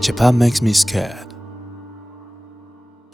Japan Makes Me Scared.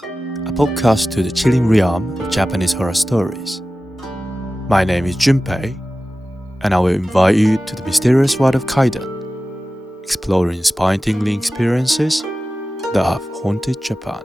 A podcast to the chilling realm of Japanese horror stories. My name is Junpei, and I will invite you to the mysterious world of Kaidan, exploring spine tingling experiences that have haunted Japan.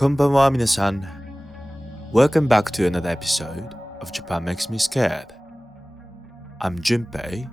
Konbanwa minasan. Welcome back to another episode of Japan Makes Me Scared. I'm Junpei,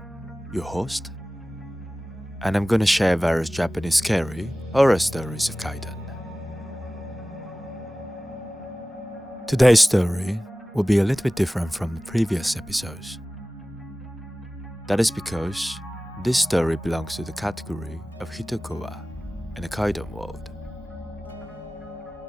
your host, and I'm gonna share various Japanese scary horror stories of Kaidan. Today's story will be a little bit different from the previous episodes. That is because this story belongs to the category of Hitokowa in the Kaidan world.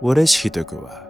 What is Hitokowa?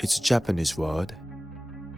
It's a Japanese word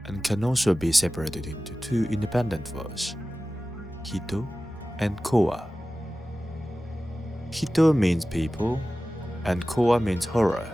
and can also be separated into two independent words, Hito and Kowa. Hito means people and Kowa means horror.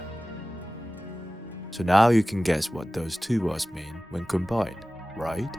So now you can guess what those two words mean when combined, right?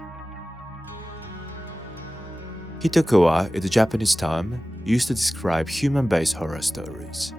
Hitokowa is a Japanese term used to describe human based horror stories.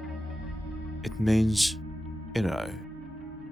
It means you know,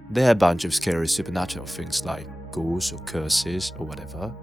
there are a bunch of scary supernatural things like ghouls or curses or whatever.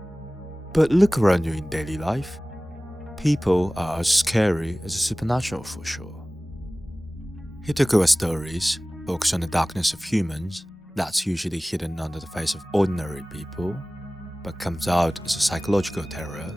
But look around you in daily life. People are as scary as the supernatural for sure. Hitokowa stories focus on the darkness of humans that's usually hidden under the face of ordinary people, but comes out as a psychological terror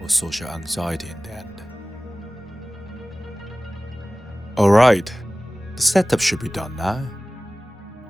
or social anxiety in the end. Alright, the setup should be done now.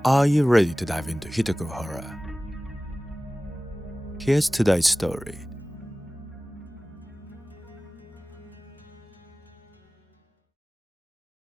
Are you ready to dive into Hitoku horror? Here's today's story.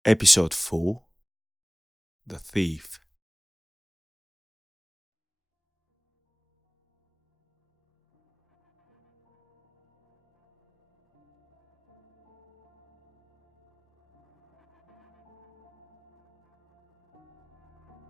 Episode 4 The Thief.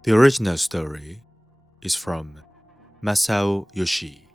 The original story is from Masao Yoshi,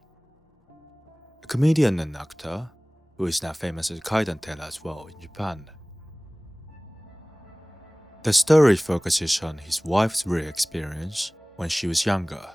a comedian and actor who is now famous as a kaidan teller as well in Japan. The story focuses on his wife's real experience when she was younger.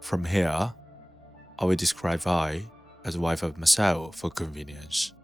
From here, I will describe I as wife of Masao for convenience.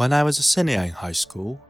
When I was a senior in high school,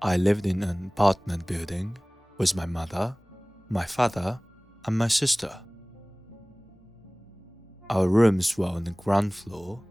I lived in an apartment building with my mother, my father, and my sister. Our rooms were on the ground floor,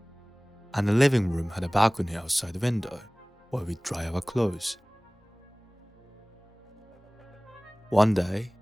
and the living room had a balcony outside the window where we dry our clothes. One day,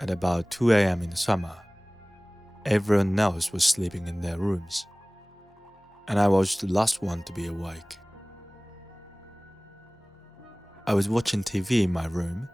at about 2 a.m. in the summer, everyone else was sleeping in their rooms, and I was the last one to be awake. I was watching TV in my room,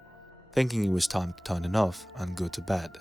thinking it was time to turn it off and go to bed.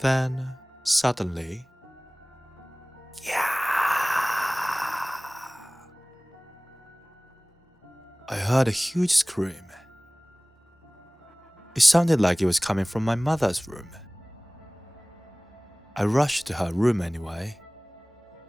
Then, suddenly, yeah, I heard a huge scream. It sounded like it was coming from my mother's room. I rushed to her room anyway,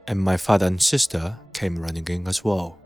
and my father and sister came running in as well.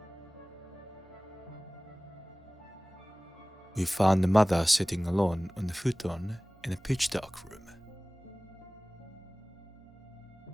We found the mother sitting alone on the futon in a pitch dark room.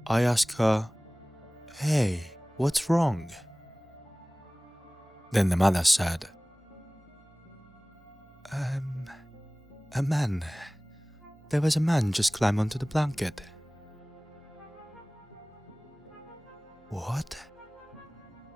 I asked her, Hey, what's wrong? Then the mother said, Um, a man. There was a man just climb onto the blanket. What?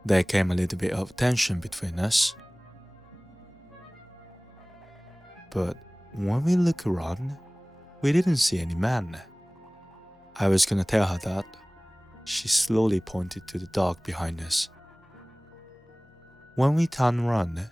There came a little bit of tension between us. But when we look around, we didn't see any man. I was gonna tell her that. She slowly pointed to the dark behind us. When we turned around,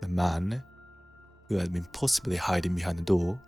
the man, who had been possibly hiding behind the door,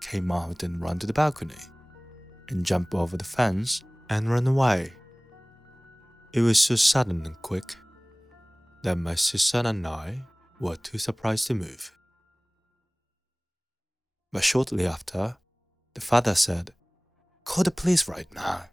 came out and ran to the balcony, and jumped over the fence and ran away. It was so sudden and quick that my sister and I were too surprised to move. But shortly after, the father said, Call the police right now.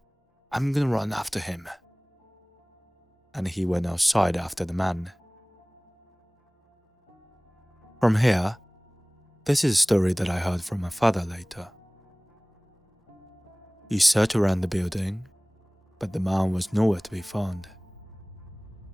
I'm gonna run after him. And he went outside after the man. From here, this is a story that I heard from my father later. He searched around the building, but the man was nowhere to be found.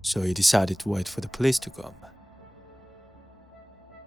So he decided to wait for the police to come.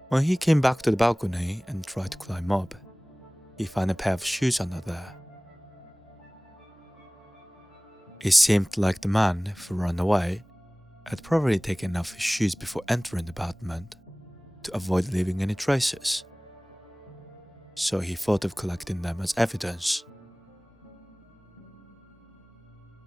When he came back to the balcony and tried to climb up, he found a pair of shoes under there. It seemed like the man who ran away had probably taken off his shoes before entering the apartment to avoid leaving any traces. So he thought of collecting them as evidence.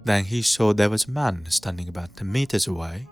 Then he saw there was a man standing about 10 meters away,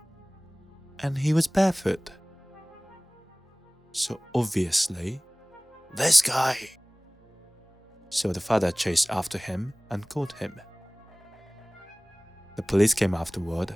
and he was barefoot. So obviously, this guy. So the father chased after him and caught him. The police came afterward,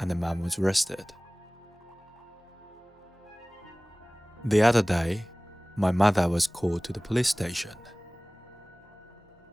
and the man was arrested. The other day, my mother was called to the police station.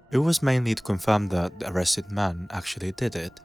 It was mainly to confirm that the arrested man actually did it,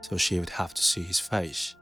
so she would have to see his face.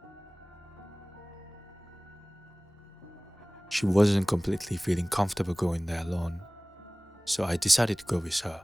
She wasn't completely feeling comfortable going there alone, so I decided to go with her.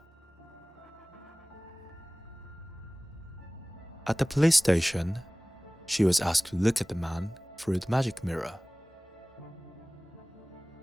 At the police station, she was asked to look at the man through the magic mirror.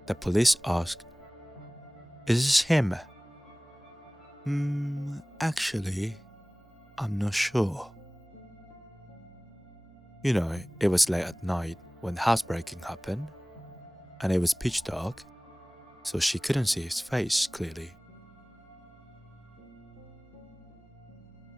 The police asked, Is this him? Hmm, actually, I'm not sure. You know, it was late at night when housebreaking happened, and it was pitch dark, so she couldn't see his face clearly.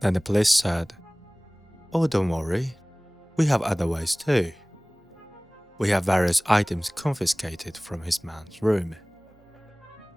Then the police said, Oh, don't worry, we have other ways too. We have various items confiscated from his man's room.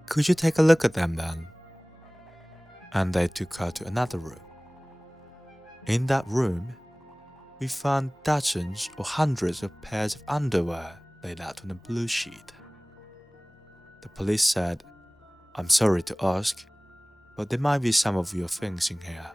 Could you take a look at them then? And they took her to another room. In that room, we found dozens or hundreds of pairs of underwear laid out on a blue sheet. The police said, I'm sorry to ask, but there might be some of your things in here.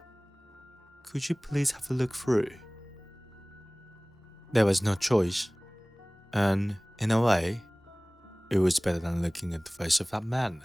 Could you please have a look through? There was no choice, and in a way, it was better than looking at the face of that man.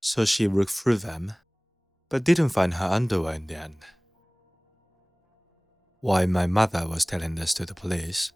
So she looked through them, but didn't find her underwear in the end. While my mother was telling this to the police,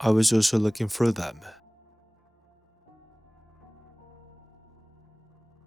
I was also looking through them.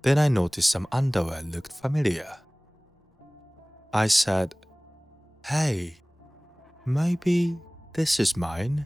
Then I noticed some underwear looked familiar. I said, Hey, maybe this is mine?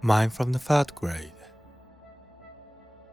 Mine from the third grade.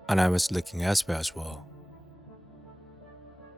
And I was looking elsewhere as well.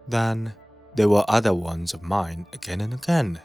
Then there were other ones of mine again and again.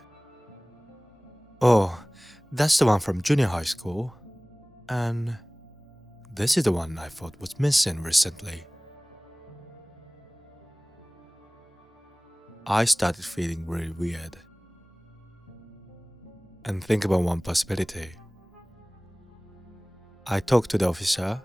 Oh, that's the one from junior high school. And this is the one I thought was missing recently. I started feeling really weird. And think about one possibility. I talked to the officer.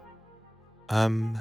Um,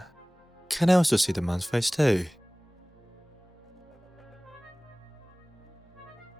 can I also see the man's face too?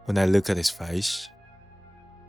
When I look at his face,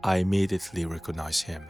I immediately recognized him.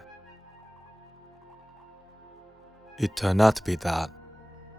It turned out to be that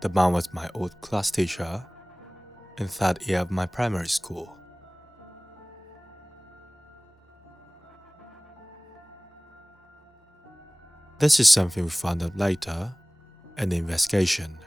the man was my old class teacher in third year of my primary school. This is something we found out later in the investigation.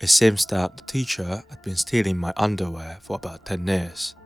It seems that the teacher had been stealing my underwear for about 10 years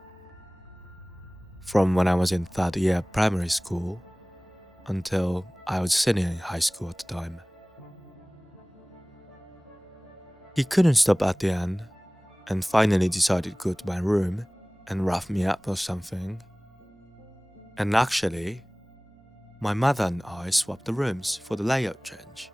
from when I was in third year primary school until I was senior in high school at the time. He couldn't stop at the end and finally decided to go to my room and rough me up or something. And actually, my mother and I swapped the rooms for the layout change.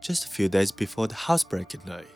Just a few days before the housebreaking day.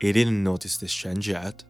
He didn't notice this change yet,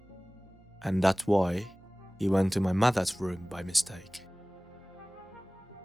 and that's why he went to my mother's room by mistake.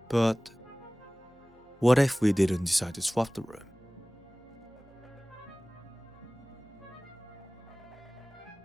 But what if we didn't decide to swap the room?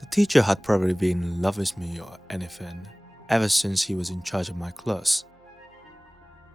The teacher had probably been in love with me or anything ever since he was in charge of my class.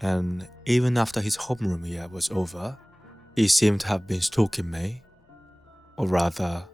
And even after his homeroom year was over, he seemed to have been stalking me, or rather,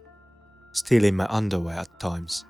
stealing my underwear at times.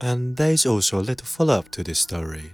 And there is also a little follow up to this story.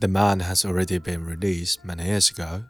The man has already been released many years ago,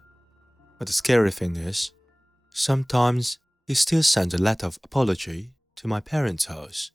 but the scary thing is, sometimes he still sends a letter of apology to my parents' house,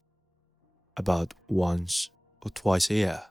about once or twice a year.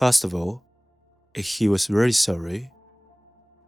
First of all, if he was really sorry,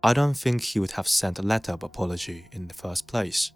I don't think he would have sent a letter of apology in the first place.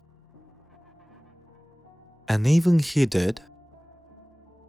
And even he did,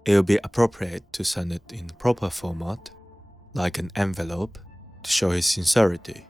it would be appropriate to send it in proper format, like an envelope, to show his sincerity.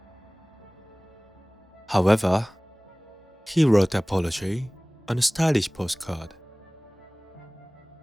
However, he wrote the apology on a stylish postcard.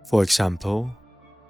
For example,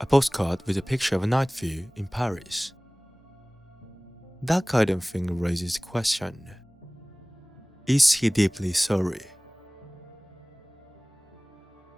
a postcard with a picture of a night view in Paris. That kind of thing raises the question Is he deeply sorry?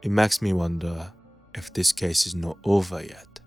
It makes me wonder if this case is not over yet.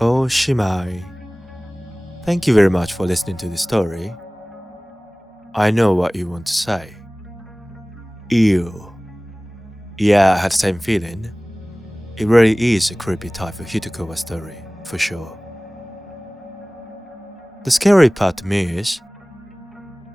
Oh, Shimai. Thank you very much for listening to the story. I know what you want to say. Ew. Yeah, I had the same feeling. It really is a creepy type of Hitokowa story, for sure. The scary part to me is,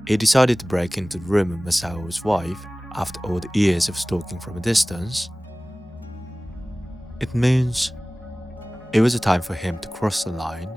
he decided to break into the room of Masao's wife after all the years of stalking from a distance. It means it was a time for him to cross the line,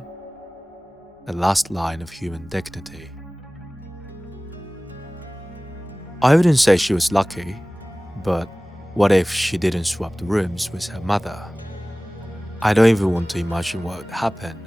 the last line of human dignity. I wouldn't say she was lucky, but what if she didn't swap the rooms with her mother? I don't even want to imagine what would happen.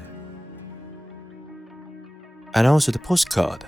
And also the postcard.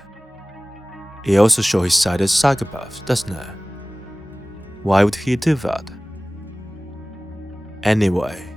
He also shows his side as psychopath, doesn't it? Why would he do that? Anyway,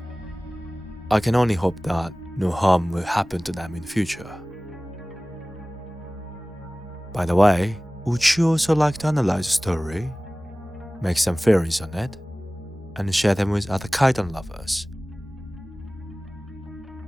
I can only hope that no harm will happen to them in the future. By the way, would you also like to analyze the story, make some theories on it, and share them with other Kaidan lovers?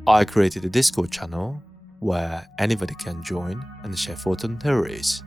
I created a Discord channel where anybody can join and share thoughts and theories.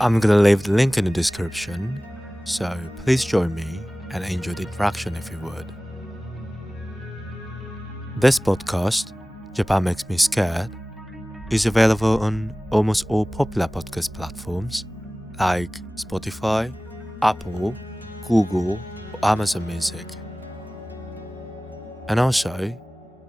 I'm gonna leave the link in the description, so please join me and enjoy the interaction if you would. This podcast, Japan Makes Me Scared, is available on almost all popular podcast platforms like Spotify, Apple, Google, or Amazon Music. And also,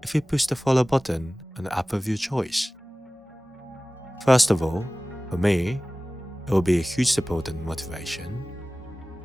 if you push the follow button on the app of your choice. First of all, for me, it will be a huge support and motivation.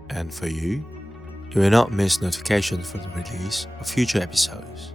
And for you, you will not miss notifications for the release of future episodes.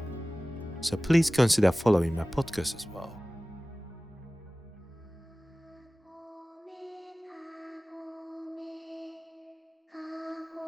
So please consider following my podcast as well.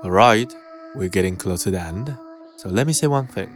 Alright, we're getting close to the end, so let me say one thing.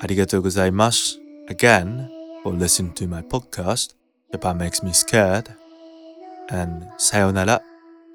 Arigatou gozaimasu again for listening to my podcast, Japan Makes Me Scared, and sayonara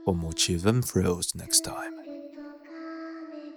for more chills and thrills next time.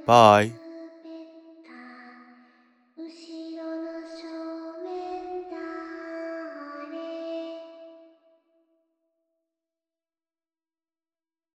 Bye.